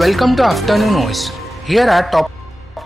Welcome to Afternoon News. Here are top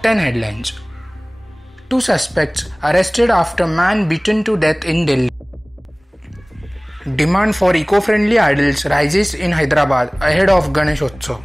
10 headlines. Two suspects arrested after man beaten to death in Delhi. Demand for eco-friendly idols rises in Hyderabad ahead of Ganeshotsav.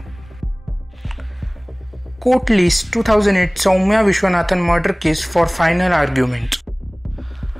Court lists 2008 Soumya Vishwanathan murder case for final argument.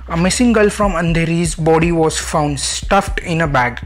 A missing girl from Andheri's body was found stuffed in a bag.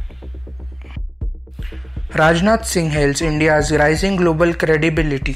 Rajnath Singh hails India's rising global credibility.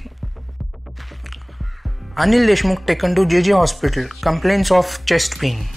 Anil Deshmukh taken to JJ Hospital, complains of chest pain.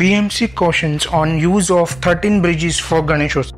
BMC cautions on use of 13 bridges for Ganeshotsav.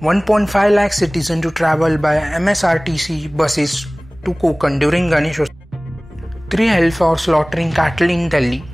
1.5 lakh citizens to travel by MSRTC buses to Konkan during Ganeshotsav. Three held for slaughtering cattle in Delhi.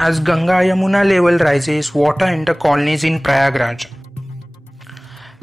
As Ganga Yamuna level rises, water enter colonies in Prayagraj.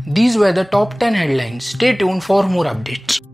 These were the top 10 headlines. Stay tuned for more updates.